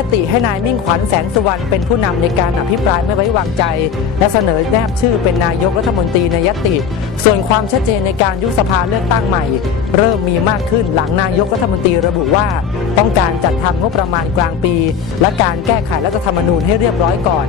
มติให้นายมิ่งขวัญแสงสุวรรณเป็นผู้นำในการอภิปรายไม่ไว้วางใจ และเสนอแนบชื่อเป็นนายกรัฐมนตรีในยติ ส่วนความชัดเจนในการยุบสภาเลือกตั้งใหม่ เริ่มมีมากขึ้นหลังนายกรัฐมนตรีระบุว่า ต้องการจัดทำงบประมาณกลางปี และการแก้ไขรัฐธรรมนูญให้เรียบร้อยก่อน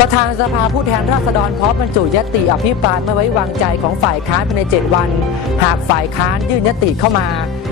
ประธานสภาผู้แทนราษฎรพร้อมบรรจุยติอภิปรายไม่ไว้วางใจของฝ่ายค้านภายใน 7 วัน หากฝ่ายค้านยื่นยติเข้ามา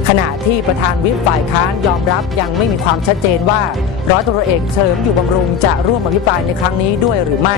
ขณะที่ประธานวิปฝ่ายค้านยอมรับยังไม่มีความชัดเจนว่าร้อยตำรวจเอกเฉลิมอยู่บำรุงจะร่วมอภิปรายในครั้งนี้ด้วยหรือไม่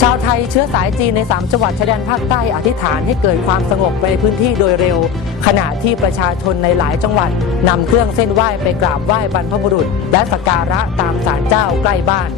ชาวไทยเชื้อสายจีนใน 3 จังหวัดชายแดนภาคใต้อธิษฐานให้เกิดความสงบไปในพื้นที่โดยเร็ว ขณะที่ประชาชนในหลายจังหวัดนำเครื่องเส้นไหว้ไปกราบไหว้บรรพบุรุษ และสักการะตามศาลเจ้าใกล้บ้าน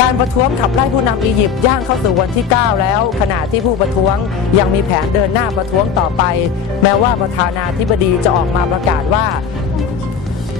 การประท้วงขับไล่ผู้นำอียิปต์ย่างเข้าสู่วันที่ 9 แล้ว ขณะที่ผู้ประท้วงยังมีแผนเดินหน้าประท้วงต่อไป แม้ว่าประธานาธิบดีจะออกมาประกาศว่า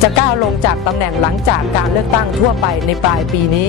จะก้าวลงจากตำแหน่งหลังจากการเลือกตั้งทั่วไปในปลายปีนี้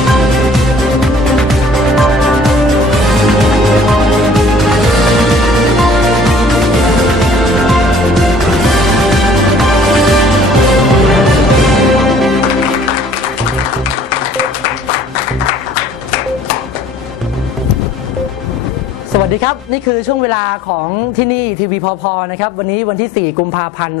สวัสดีครับ นี่คือช่วงเวลาของที่นี่ทีวีพอพอนะครับวันนี้วันที่ 4 กุมภาพันธ์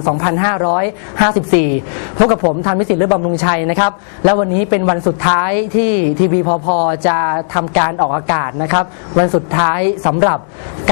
2554 พบกับผมธันวิสิทธิ์เลือบำรุงชัยนะครับและวันนี้เป็นวันสุดท้ายที่ทีวีพอพอจะทำการออกอากาศนะครับวันสุดท้ายสำหรับ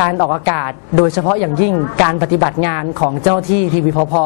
การออกอากาศ โดยเฉพาะอย่างยิ่งการปฏิบัติงานของเจ้าหน้าที่ทีวีพอพอ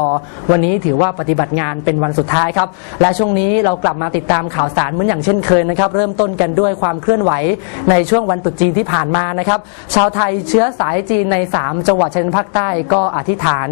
วันนี้ถือว่าปฏิบัติงานเป็นวันสุดท้ายครับและช่วงนี้เรากลับมาติดตามข่าวสารเหมือนอย่างเช่นเคยนะครับเริ่มต้นกันด้วยความเคลื่อนไหวในช่วงวันตรุษจีนที่ผ่านมานะครับชาวาวไทยเชื้อสายจีนใน 3 จังหวัดชายแดนภาคใต้ก็อธิษฐาน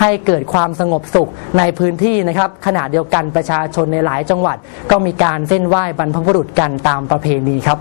ให้เกิดความสงบสุขในพื้นที่นะครับขณะเดียวกันประชาชนในหลายจังหวัดก็มีการเส้นไหว้บรรพบุรุษกันตามประเพณีครับ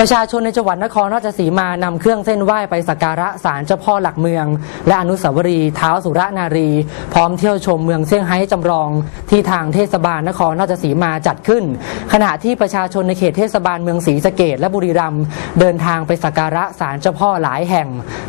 ประชาชนในจังหวัดนครราชสีมานำเครื่องเส้นไหว้ไปสักการะศาลเจ้าพ่อหลักเมือง และอนุสาวรีย์เท้าสุรนารี พร้อมเที่ยวชมเมืองเซี่ยงไฮ้จำลอง ที่ทางเทศบาลนครราชสีมาจัดขึ้น ขณะที่ประชาชนในเขตเทศบาลเมืองศรีสะเกดและบุรีรัมย์เดินทางไปสักการะศาลเจ้าพ่อหลายแห่ง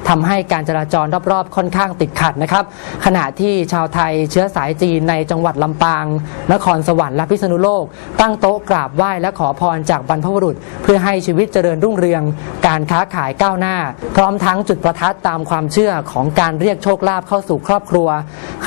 ทำให้การจราจรรอบๆค่อนข้างติดขัดนะครับ ขณะที่ชาวไทยเชื้อสายจีนในจังหวัดลำปาง นครสวรรค์และพิษณุโลก ตั้งโต๊ะกราบไหว้และขอพรจากบรรพบุรุษ เพื่อให้ชีวิตจริญรุ่งเรือง การค้าขายก้าวหน้า พร้อมทั้งจุดประทัดตามความเชื่อของการเรียกโชคลาภเข้าสู่ครอบครัว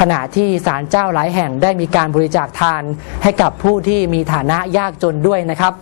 ขณะที่ศาลเจ้าหลายแห่งได้มีการบริจาคทานให้กับผู้ที่มีฐานะยากจนด้วยนะครับ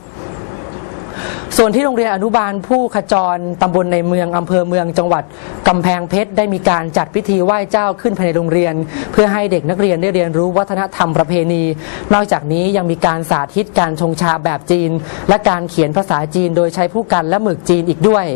ส่วนที่โรงเรียนอนุบาลผู้ขจรตำบลในเมืองอำเภอเมืองจังหวัดกำแพงเพชรได้มีการจัดพิธีไหว้เจ้าขึ้นภายในโรงเรียน เพื่อให้เด็กนักเรียนได้เรียนรู้วัฒนธรรมประเพณี นอกจากนี้ยังมีการสาธิตการชงชาแบบจีน และการเขียนภาษาจีน โดยใช้ผู้กันและหมึกจีนอีกด้วย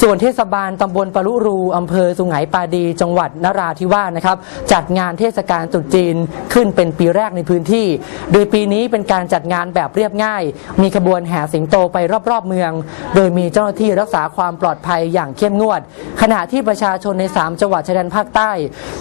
ส่วนเทศบาลตำบลปะลุรูอำเภอสุไหงปาดี จังหวัดนราธิวาสนะครับจัดงานเทศกาลตรุษจีนขึ้นเป็นปีแรกในพื้นที่ โดยปีนี้เป็นการจัดงานแบบเรียบง่าย มีขบวนแห่สิงโตไปรอบๆเมือง โดยมีเจ้าหน้าที่รักษาความปลอดภัยอย่างเข้มงวด ขณะที่ประชาชนใน 3 จังหวัดชายแดนภาคใต้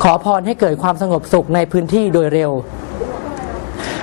ขอพรให้เกิดความสงบสุขในพื้นที่โดยเร็ว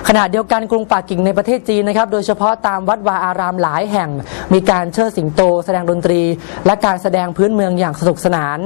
ขณะเดียวกันกรุงปักกิ่งในประเทศจีนนะครับ โดยเฉพาะตามวัดวาอารามหลายแห่ง มีการเชิดสิงโต แสดงดนตรี และการแสดงพื้นเมืองอย่างสนุกสนาน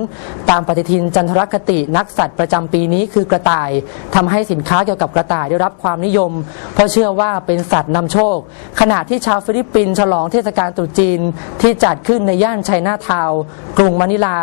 ตามปฏิทินจันทรคตินักสัตว์ประจำปีนี้คือกระต่ายทำให้สินค้าเกี่ยวกับกระต่ายได้รับความนิยม เพราะเชื่อว่าเป็นสัตว์นำโชค ขณะที่ชาวฟิลิปปินส์ฉลองเทศกาลตรุษจีนที่จัดขึ้นในย่านไชน่าทาวกรุงมะนิลา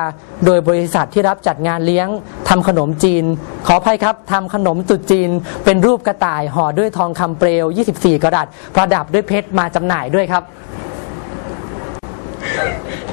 โดยบริษัทที่รับจัดงานเลี้ยงทำขนมจีนขออภัยครับทำขนมตรุษจีนเป็นรูปกระต่ายห่อด้วยทองคำเปลว 24 กรัตประดับด้วยเพชรมาจำหน่ายด้วยครับ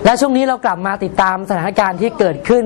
และช่วงนี้เรากลับมาติดตามสถานการณ์ที่เกิดขึ้น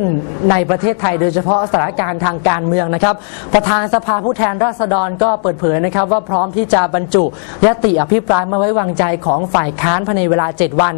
ในประเทศไทย โดยเฉพาะสถานการณ์ทางการเมืองนะครับ ประธานสภาผู้แทนราษฎรก็เปิดเผยนะครับ ว่าพร้อมที่จะบรรจุยติอภิปรายไม่ไว้วางใจของฝ่ายค้านภายในเวลา 7 วัน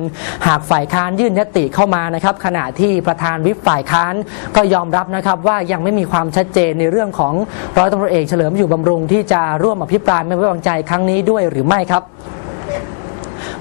หากฝ่ายค้านยื่นยติเข้ามานะครับขณะที่ประธานวิปฝ่ายค้านก็ยอมรับนะครับว่ายังไม่มีความชัดเจนในเรื่องของร้อยตำรวจเอกเฉลิมอยู่บำรุงที่จะร่วมอภิปรายไม่ไว้วางใจครั้งนี้ด้วยหรือไม่ครับ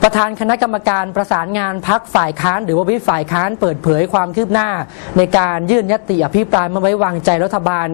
ประธานคณะกรรมการประสานงานพักฝ่ายค้าน หรือว่าวิฝ่ายค้านเปิดเผยความคืบหน้า ในการยื่นยติอภิปรายไม่ไว้วางใจรัฐบาล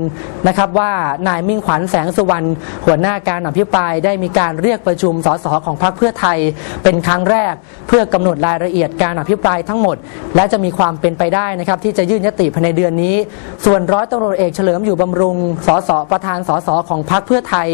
นะครับว่านายมิ่งขวัญแสงสุวรรณหัวหน้าการอภิปรายได้มีการเรียกประชุมสสของพรรคเพื่อไทย เป็นครั้งแรก เพื่อกำหนดรายละเอียดการอภิปรายทั้งหมด และจะมีความเป็นไปได้นะครับที่จะยื่นยติภายในเดือนนี้ ส่วนร้อยตำรวจเอกเฉลิมอยู่บำรุงสสประธานสสของพรรคเพื่อไทย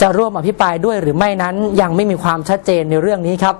จะร่วมอภิปรายด้วยหรือไม่นั้นยังไม่มีความชัดเจนในเรื่องนี้ครับ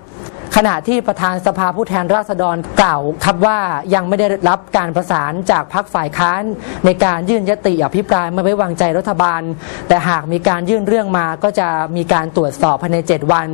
ขณะที่ประธานสภาผู้แทนราษฎรกล่าวครับว่ายังไม่ได้รับการประสานจากพรรคฝ่ายค้าน ในการยื่นยติอภิปรายไม่ไว้วางใจรัฐบาล แต่หากมีการยื่นเรื่องมาก็จะมีการตรวจสอบภายใน 7 วัน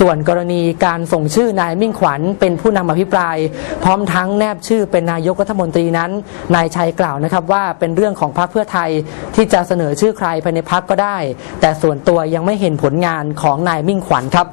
ส่วนกรณีการส่งชื่อนายมิ่งขวัญเป็นผู้นำอภิปราย พร้อมทั้งแนบชื่อเป็นนายกรัฐมนตรีนั้นนายชัยกล่าวนะครับว่าเป็นเรื่องของพรรคเพื่อไทยที่จะเสนอชื่อใครภายในพรรคก็ได้ แต่ส่วนตัวยังไม่เห็นผลงานของนายมิ่งขวัญครับ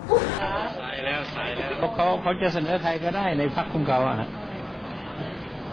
สายแล้วสายแล้ว เขาจะเสนอใครก็ได้ในพรรคของเขาอะฮะ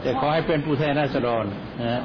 แต่ขอให้เป็นผู้แทนราษฎรนะฮะ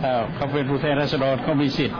ถ้าเขาเป็นผู้แทนราษฎรเขามีสิทธิ์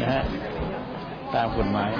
นะฮะตามกฎหมาย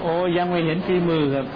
โอ้ยังไม่เห็นฝีมือครับ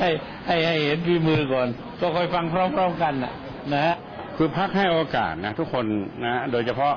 ให้ให้ให้เห็นฝีมือก่อน ก็ค่อยฟังพร้อมๆกันนะนะฮะคือพักให้โอกาสนะทุกคนนะ โดยเฉพาะ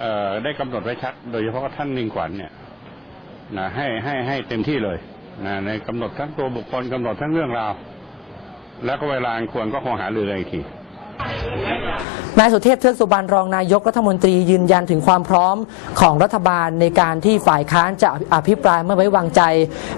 เออได้กำหนดไว้ชัด โดยเฉพาะท่านนิงขวัญเนี่ยนะให้ให้ให้เต็มที่เลย ในกำหนดทั้งตัวบุคคลกำหนดทั้งเรื่องราว แล้วก็เวลาควรก็คงหาเรือกันอีกที นายสุเทพเทือกสุบรรณรองนายกรัฐมนตรียืนยันถึงความพร้อมของรัฐบาลในการที่ฝ่ายค้านจะอภิปรายไม่ไว้วางใจ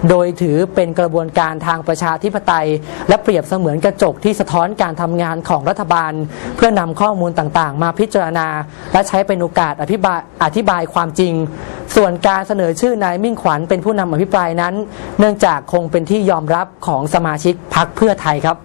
โดยถือเป็นกระบวนการทางประชาธิปไตย และเปรียบเสมือนกระจกที่สะท้อนการทำงานของรัฐบาล เพื่อนำข้อมูลต่างๆ มาพิจารณา และใช้เป็นโอกาสอธิบายอธิบายความจริง ส่วนการเสนอชื่อนายมิ่งขวัญเป็นผู้นำอภิปรายนั้น เนื่องจากคงเป็นที่ยอมรับของสมาชิกพรรคเพื่อไทยครับ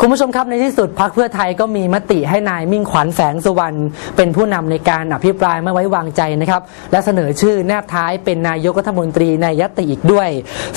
คุณผู้ชมครับในที่สุดพรรคเพื่อไทยก็มีมติให้นายมิ่งขวัญแสงสุวรรณเป็นผู้นำในการอภิปรายไม่ไว้วางใจนะครับ และเสนอชื่อแนบท้ายเป็นนายกรัฐมนตรีในยติอีกด้วย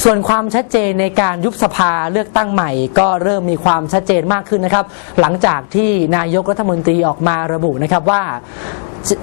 ส่วนความชัดเจนในการยุบสภาเลือกตั้งใหม่ ก็เริ่มมีความชัดเจนมากขึ้นนะครับ หลังจากที่นายกรัฐมนตรีออกมาระบุนะครับว่า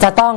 จะต้อง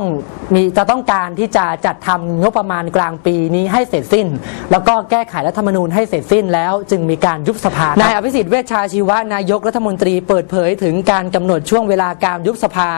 มีจะต้องการที่จะจัดทำงบประมาณกลางปีนี้ให้เสร็จสิ้น แล้วก็แก้ไขรัฐธรรมนูญให้เสร็จสิ้นแล้วจึงมีการยุบสภานายอภิสิทธิ์เวชชาชีวะนายกรัฐมนตรีเปิดเผยถึงการกำหนดช่วงเวลาการยุบสภา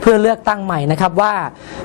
เพื่อเลือกตั้งใหม่นะครับว่า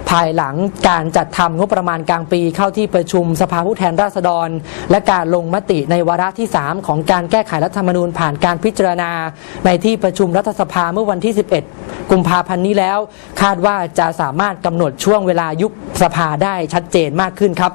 ภายหลังการจัดทำงบประมาณกลางปีเข้าที่ประชุมสภาผู้แทนราษฎร และการลงมติในวาระที่ 3 ของการแก้ไขรัฐธรรมนูญผ่านการพิจารณา ในที่ประชุมรัฐสภาเมื่อวันที่ 11 กุมภาพันธ์นี้แล้ว คาดว่าจะะสามารถกำหนดช่วงเวลายุบสภาได้ชัดเจนมากขึ้นครับ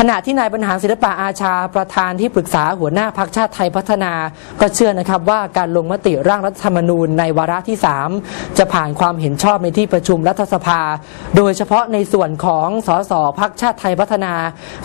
ขณะที่นายบรรหารศิลปะอาชาประธานที่ปรึกษาหัวหน้าพักชาติไทยพัฒนา ก็เชื่อนะครับว่าการลงมติร่างรัฐธรรมนูญในวาระที่ 3 จะผ่านความเห็นชอบในที่ประชุมรัฐสภา โดยเฉพาะในส่วนของสสพักชาติไทยพัฒนา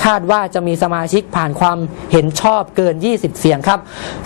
คาดว่าจะมีสมาชิกผ่านความเห็นชอบเกิน 20 เสียงครับ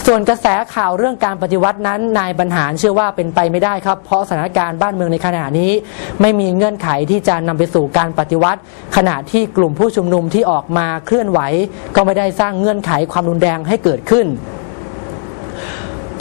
ส่วนกระแสข่าวเรื่องการปฏิวัตินั้น นายบรรหารเชื่อว่าเป็นไปไม่ได้ครับ เพราะสถานการณ์บ้านเมืองในขณะนี้ ไม่มีเงื่อนไขที่จะนำไปสู่การปฏิวัติ ขณะที่กลุ่มผู้ชุมนุมที่ออกมาเคลื่อนไหว ก็ไม่ได้สร้างเงื่อนไขความรุนแรงให้เกิดขึ้น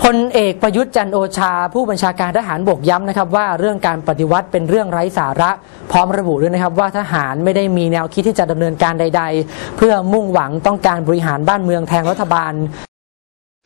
พลเอกประยุทธ์จันโอชา ผู้บัญชาการทหารบกย้ำนะครับว่าเรื่องการปฏิวัติเป็นเรื่องไร้สาระ พร้อมระบุด้วยนะครับว่าทหารไม่ได้มีแนวคิดที่จะดำเนินการใด ๆ เพื่อมุ่งหวังต้องการบริหารบ้านเมืองแทนรัฐบาล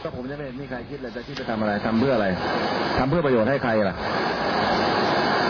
ก็ผมจะไม่เห็นมีใครคิดเลยจะคิดจะทำอะไรทำเพื่ออะไรทำเพื่อประโยชน์ให้ใครล่ะ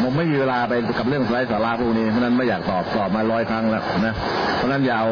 ผมไม่มีเวลาไปกับเรื่องไร้สาระพวกนี้เพราะฉะนั้นไม่อยากตอบตอบมาร้อยครั้งแล้วนะ เพราะนั้นยาว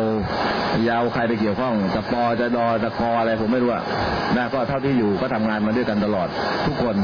ยาวใครไปเกี่ยวข้องจะปอจะดอจะคออะไรผมไม่รู้อะนะก็เท่าที่อยู่ก็ทำงานมาด้วยกันตลอดทุกคน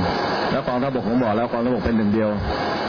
แล้วกองทัพบกผมบอกแล้วกองทัพบกเป็นหนึ่งเดียว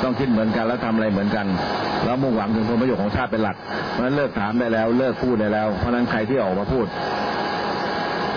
ต้องคิดเหมือนกันแล้วทำอะไรเหมือนกันแล้วมุ่งหวังถึงผลประโยชน์ของชาติเป็นหลักเพราะนั้นเลิกถามได้แล้วเลิกพูดได้แล้ว เพราะนั้นใครที่ออกมาพูด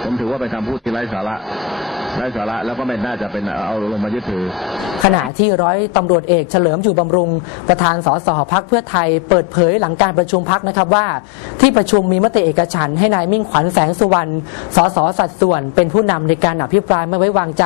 ผมถือว่าเป็นคำพูดที่ไร้สาระ ไร้สาระแล้วก็ไม่น่าจะเป็นเอาลงมายึดถือ ขณะที่ร้อยตำรวจเอกเฉลิมอยู่บำรุง ประธานสสพักเพื่อไทยเปิดเผยหลังการประชุมพักนะครับว่า ที่ประชุมมีมติเอกฉันให้นายมิ่งขวัญแสงสุวรรณสสสัดส่วนเป็นผู้นำในการอภิปรายไม่ไว้วางใจ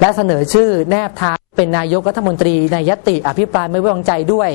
และเสนอชื่อแนบท้าย เป็นนายกรัฐมนตรีในยติอภิปรายไม่ไว้วางใจด้วย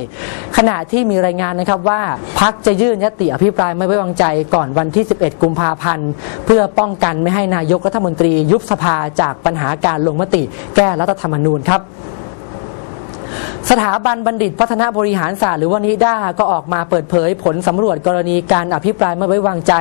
ขณะที่มีรายงานนะครับว่าพักจะยื่นยติอภิปรายไม่ไว้วางใจก่อนวันที่ 11 กุมภาพันธ์ เพื่อป้องกันไม่ให้นายกรัฐมนตรียุบสภาจากปัญหาการลงมติแก้รัฐธรรมนูญครับ สถาบันบัณฑิตพัฒนาบริหารศาสตร์หรือว่านิด้าก็ออกมาเปิดเผยผลสำรวจกรณีการอภิปรายไม่ไว้วางใจ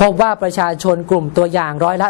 พบว่าประชาชนกลุ่มตัวอย่างร้อยละ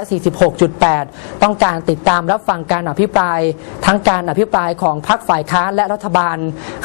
46.8 ต้องการติดตามรับฟังการอภิปราย ทั้งการอภิปรายของพรรคฝ่ายค้านและรัฐบาล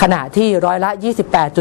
ขณะที่ร้อยละ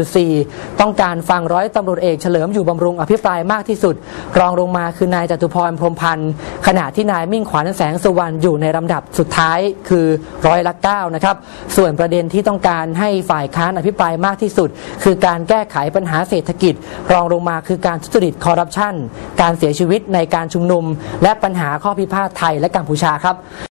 28.4 ต้องการฟังร้อยตำรวจเอกเฉลิมอยู่บำรุงอภิปรายมากที่สุด รองลงมาคือนายจตุพรพรมพันธ์ขณะที่นายมิ่งขวัญแสงสุวรรณอยู่ในลำดับสุดท้ายคือร้อยละ9นะครับส่วนประเด็นที่ต้องการให้ฝ่ายค้านอภิปรายมากที่สุด คือการแก้ไขปัญหาเศรษฐกิจ รองลงมาคือการทุจริตคอร์รัปชันการเสียชีวิตในการชุมนุม และปัญหาข้อพิพาทไทยและกัมพูชาครับ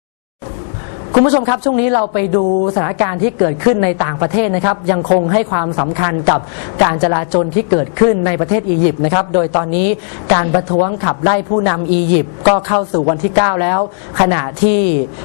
คุณผู้ชมครับ ช่วงนี้เราไปดูสถานการณ์ที่เกิดขึ้นในต่างประเทศนะครับ ยังคงให้ความสำคัญกับการจลาจลที่เกิดขึ้นในประเทศอียิปต์นะครับ โดยตอนนี้การประท้วงขับไล่ผู้นำอียิปต์ก็เข้าสู่วันที่ 9 แล้ว ขณะที่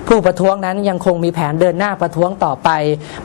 ผู้ประท้วงนั้นยังคงมีแผนเดินหน้าประท้วงต่อไป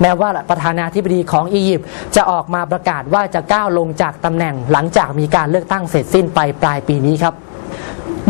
แม้ว่าประธานาธิบดีของอียิปต์จะออกมาประกาศว่าจะก้าวลงจากตำแหน่งหลังจากมีการเลือกตั้งเสร็จสิ้นไปปลายปีนี้ครับ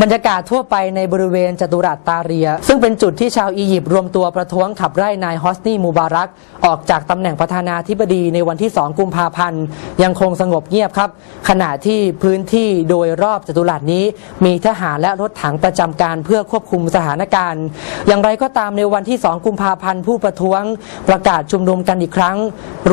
บรรยากาศทั่วไปในบริเวณจตุรัสตาเรีย ซึ่งเป็นจุดที่ชาวอียิปต์รวมตัวประท้วงขับไล่นายฮอสนีมูบารัก ออกจากตำแหน่งประธานาธิบดีในวันที่ 2 กุมภาพันธ์ ยังคงสงบเงียบครับ ขณะที่พื้นที่โดยรอบจตุรัสนี้ มีทหารและรถถังประจำการเพื่อควบคุมสถานการณ์ อย่างไรก็ตามในวันที่ 2 กุมภาพันธ์ผู้ประท้วงประกาศชุมนุมกันอีกครั้ง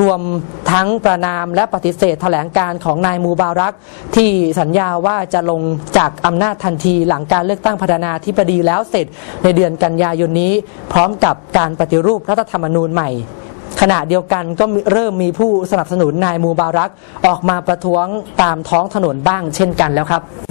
รวมทั้งประนามและปฏิเสธแถลงการของนายมูบารักที่สัญญาว่าจะลงจากอำนาจทันทีหลังการเลือกตั้งประธานาธิบดีแล้วเสร็จในเดือนกันยายนนี้ พร้อมกับการปฏิรูปรัฐธรรมนูญใหม่ขณะเดียวกันก็เริ่มมีผู้สนับสนุนนายมูบารักออกมาประท้วงตามท้องถนนบ้างเช่นกันแล้วครับ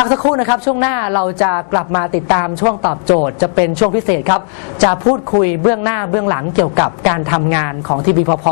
พักสักครู่นะครับ ช่วงหน้าเราจะกลับมาติดตามช่วงตอบโจทย์ จะเป็นช่วงพิเศษครับ จะพูดคุยเบื้องหน้าเบื้องหลังเกี่ยวกับการทำงานของทีบีพพ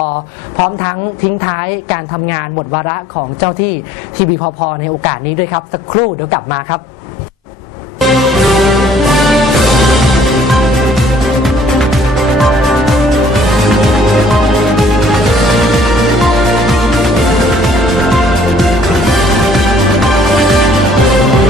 พร้อมทั้งทิ้งท้ายการทำงานหมดวาระของเจ้าที่ทีบีพพในโอกาสนี้ด้วยครับ สักครู่เดี๋ยวกลับมาครับ